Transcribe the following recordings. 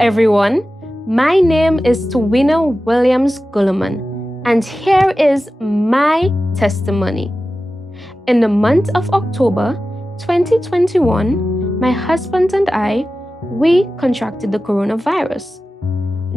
everyone. My name is Tawina Williams Gulliman, and here is my testimony. In the month of October 2021, my husband and I, we contracted the coronavirus.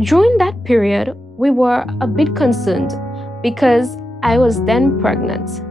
During that period, we were a bit concerned because I was then pregnant.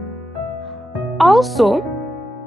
Also,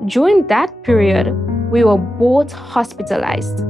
during that period, we were both hospitalized.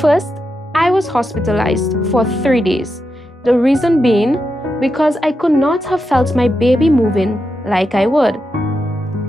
First, I was hospitalized for three days. The reason being because I could not have felt my baby moving like I would.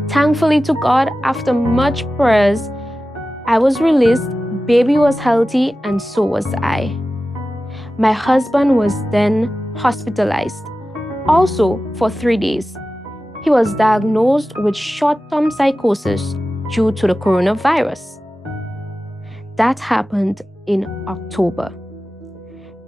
Thankfully to God, after much prayers, I was released, baby was healthy, and so was I. My husband was then hospitalized, also for three days. He was diagnosed with short term psychosis due to the coronavirus. That happened in October.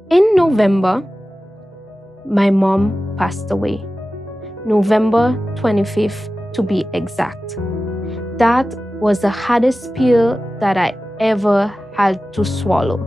In November, my mom passed away. November 25th, to be exact. That was the hardest pill that I ever had to swallow.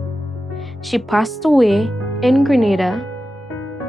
She passed away in Grenada,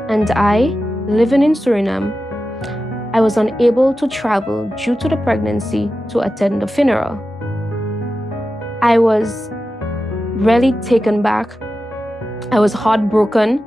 and I, living in Suriname, I was unable to travel due to the pregnancy to attend the funeral. I was really taken back. I was heartbroken,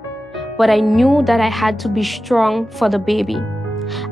but I knew that I had to be strong for the baby.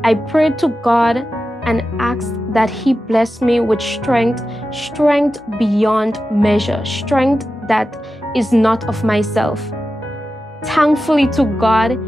I prayed to God and asked that He bless me with strength, strength beyond measure, strength that is not of myself. Thankfully to God,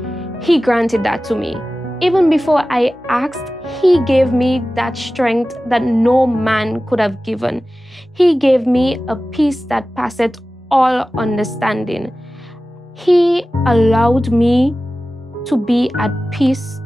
He granted that to me. Even before I asked, He gave me that strength that no man could have given. He gave me a peace that passeth all understanding. He allowed me to be at peace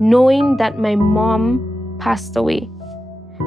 knowing that my mom passed away.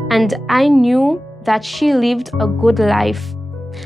And I knew that she lived a good life.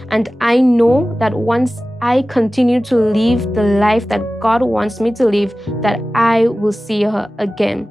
And I know that once I continue to live the life that God wants me to live, that I will see her again.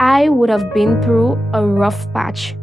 I would have been through a rough patch.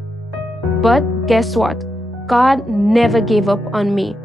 But guess what? God never gave up on me.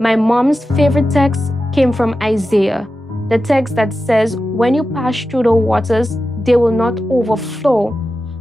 My mom's favorite text came from Isaiah, the text that says, When you pass through the waters, they will not overflow.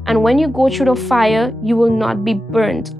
And when you go through the fire, you will not be burned.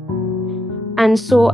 And so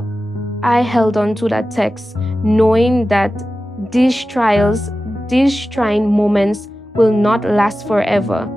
I held on to that text, knowing that these trials, these trying moments will not last forever.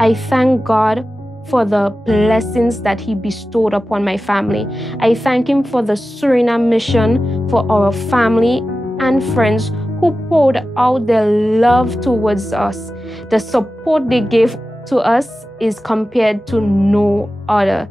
I thank God for the blessings that He bestowed upon my family. I thank Him for the Suriname mission, for our family and friends who poured out their love towards us. The support they gave to us is compared to no other.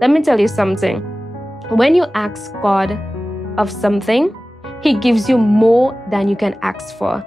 Let me tell you something. When you ask God of something, He gives you more than you can ask for.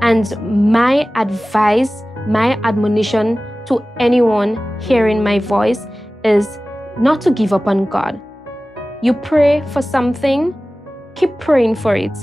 And my advice, my admonition to anyone hearing my voice is not to give up on God. You pray for something, keep praying for it.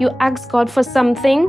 You ask God for something,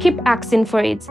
keep asking for it.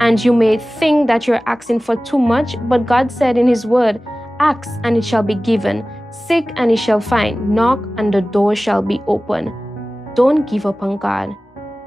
And you may think that you're asking for too much, but God said in His word, Ask and it shall be given. Seek and it shall find. Knock and the door shall be open. Don't give up on God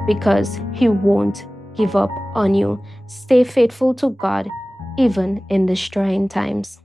because He won't give up on you. Stay faithful to God even in the trying times.